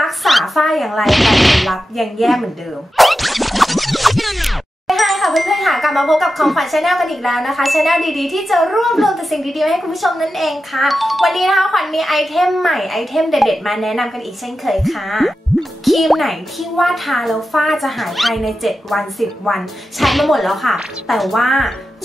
รักษาฝ้าอย่างไรแต่ผลลัพธ์ยังแย่เหมือนเดิมค่ะเพื่อนๆค่ะกลับมาพบกับของขวัญ channel กันอีกแล้วนะคะ channel ดีๆ ที่จะรวบรวมแต่สิ่งดีๆให้คุณผู้ชมนั่นเองค่ะ วันนี้นะคะขวัญมี item ใหม่ item เด็ดๆมาแนะนำกันอีกเช่นเคยค่ะ ครีมไหนที่ว่าทาแล้วฝ้าจะหายภายใน 7 วัน 10 วัน ใช้มาหมดแล้วค่ะ แต่ว่า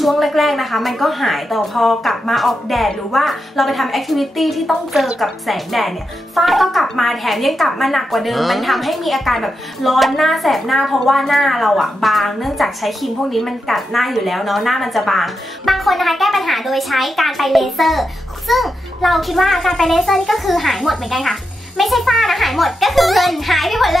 ช่วงแรก ๆนะคะ มันก็หายแต่พอกลับมาออกแดดหรือว่าเราไปทำ activity ที่ต้องเจอกับแสงแดดเนี่ยฝ้าก็กลับมาแถมยังกลับมาหนักกว่าเดิม มันทำให้มีอาการแบบร้อนหน้าแสบหน้าเพราะว่าหน้าเราอะบาง เนื่องจากใช้ครีมพวกนี้มันกัดหน้าอยู่แล้วเนาะหน้ามันจะบาง บางคนนะคะแก้ปัญหาโดยใช้การไปเลเซอร์ ซึ่งเราคิดว่าการไปเลเซอร์นี่ก็คือหายหมดเหมือนกันค่ะ ไม่ใช่ฝ้านะหายหมดก็คือเงินหายไปหมดเล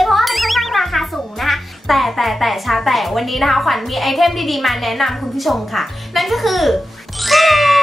ยเพราะว่ามันค่อนข้างราคาสูงนะคะ แต่แต่แต่ชาแต่วันนี้นะคะขวัญมี item ดีๆมาแนะนำคุณผู้ชมค่ะ นั่นก็คือ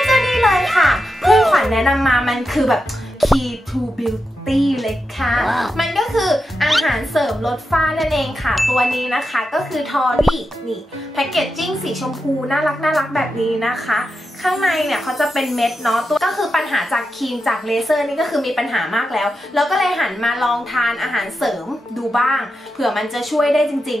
เจ้านี่เลยค่ะเพื่อนขวัญแนะนำมามันคือแบบ key to beauty เลยค่ะ มันก็คืออาหารเสริมลดฝ้านั่นเองค่ะ ตัวนี้นะคะก็คือทอรี่นี่แพคเกจจิ้งสีชมพูน่ารักน่ารักแบบนี้นะคะข้างในเนี่ยเขาจะเป็นเม็ดเนาะตัวก็คือปัญหาจากครีมจากเลเซอร์นี่ก็คือมีปัญหามากแล้ว แล้วก็เลยหันมาลองทานอาหารเสริมดูบ้าง เผื่อมันจะช่วยได้จริง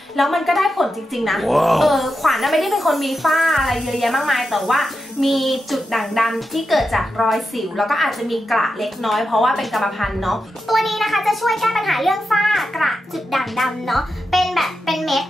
ๆ แล้วมันก็ได้ผลจริง ๆ นะเออขวัญน่ะไม่ได้เป็นคนมีฝ้าอะไรเยอะแยะมากมาย แต่ว่ามีจุดด่างดำที่เกิดจากรอยสิว แล้วก็อาจจะมีกระเล็กน้อย เพราะว่าเป็นกรรมพันธุ์เนาะตัวนี้นะคะจะช่วยแก้ปัญหาเรื่องฝ้ากระจุดด่างดำเนาะเป็นแบบเป็นเม็ด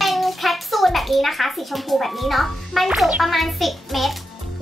เป็นแคปซูลแบบนี้นะคะ สีชมพูแบบนี้เนาะบรรจุประมาณ 10 เม็ด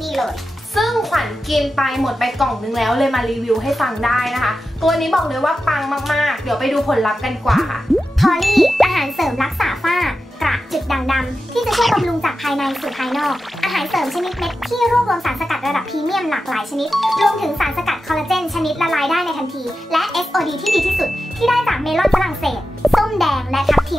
นี่เลย ซึ่งขวัญกินไปหมดไปกล่องนึงแล้วเลยมารีวิวให้ฟังได้นะคะ ตัวนี้บอกเลยว่าปังมากๆ เดี๋ยวไปดูผลลัพธ์กันกว่าค่ะTolly อาหารเสริมรักษาฝ้ากระจุดด่างดำที่จะช่วยบำรุงจากภายในสู่ภายนอก อาหารเสริมชนิดเม็ดที่รวบรวมสารสกัดระดับพรีเมียมหลากหลายชนิด รวมถึงสารสกัดคอลลาเจนชนิดละลายได้ในทันที และ SOD ที่ดีที่สุด ที่ได้จากเมลอนฝรั่งเศสส้มแดงและทับทิ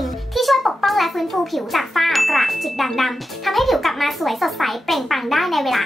ม ที่ช่วยปกป้องและฟื้นฟูผิวจากฝ้ากระจุดด่างดำทำให้ผิวกลับมาสวยสดใสในเวล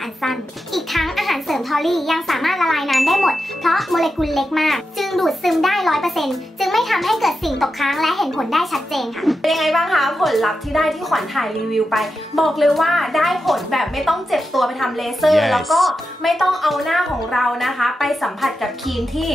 าอันสั้น อีกทั้งอาหารเสริม Tolly ยังสามารถละลายน้ำได้หมด เพราะโมเลกุลเล็กมาก จึงดูดซึมได้ร้อยเปอร์เซ็นต์จึงไม่ทำให้เกิดสิ่งตกค้างและเห็นผลได้ชัดเจนค่ะ เป็นยังไงบ้างคะผลลัพธ์ที่ได้ที่ขวัญถ่ายรีวิวไป บอกเลยว่าได้ผลแบบไม่ต้องเจ็บตัวไปทำเลเซอร์ Yes แล้วก็ไม่ต้องเอาหน้าของเรานะคะ ไปสัมผัสกับครีมที่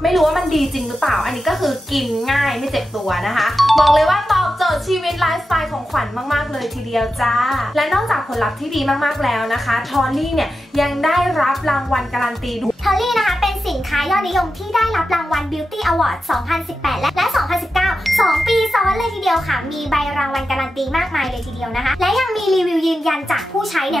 ไม่รู้ว่ามันดีจริงหรือเปล่า อันนี้ก็คือกินง่ายไม่เจ็บตัวนะคะ บอกเลยว่าตอบ โจทย์ชีวิตไลฟ์สไตล์ของขวัญมาก ๆ เลยทีเดียวจ้า และนอกจากผลลัพธ์ที่ดีมากๆแล้วนะคะ Tolly เนี่ยยังได้รับรางวัลการันตีด้วย Tolly นะคะเป็นสินค้ายอดนิยมที่ได้รับรางวัล Beauty Award 2018 และและ 2019 2 ปีซ้อนเลยทีเดียวค่ะ มีใบรางวัลการันตีมากมายเลยทีเดียวนะคะ และยังมีรีวิวยืนยันจากผู้ใช้เนี่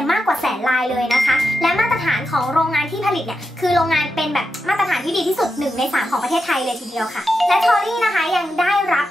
ยมากกว่าแสนลายเลยนะคะ และมาตรฐานของโรงงานที่ผลิตเนี่ยคือโรงงานเป็นแบบมาตรฐานที่ดีที่สุด 1 ใน 3 ของประเทศไทยเลยทีเดียวค่ะ และทอรี่นะคะยังได้รับ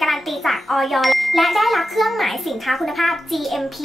การันตีจากออยและได้รับเครื่องหมายสินค้าคุณภาพ GMP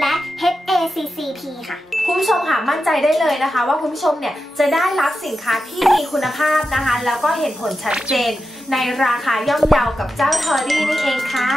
และ HACCP ค่ะ คุณผู้ชมค่ะมั่นใจได้เลยนะคะ ว่าคุณผู้ชมเนี่ยจะได้รับสินค้าที่มีคุณภาพนะคะ แล้วก็เห็นผลชัดเจน ในราคาย่อมเยากับเจ้าทอรี่นี่เองค่ะ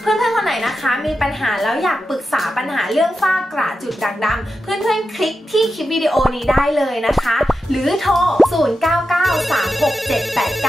เพื่อนๆคนไหนนะคะ มีปัญหาแล้วอยากปรึกษาปัญหาเรื่องฝ้ากระจุดด่างดำเพื่อนๆ คลิกที่คลิปวิดีโอนี้ได้เลยนะคะ หรือโทร 0993678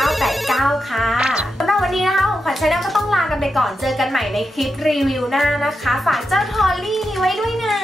ไปก่อนเจอกันใหม่ในคลิปรีวิวหน้านะคะ ฝากเจ้าทอลลี่นี้ไว้ด้วยนะ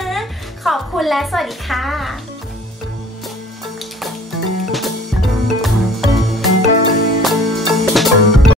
ขอบคุณและสวัสดีค่ะ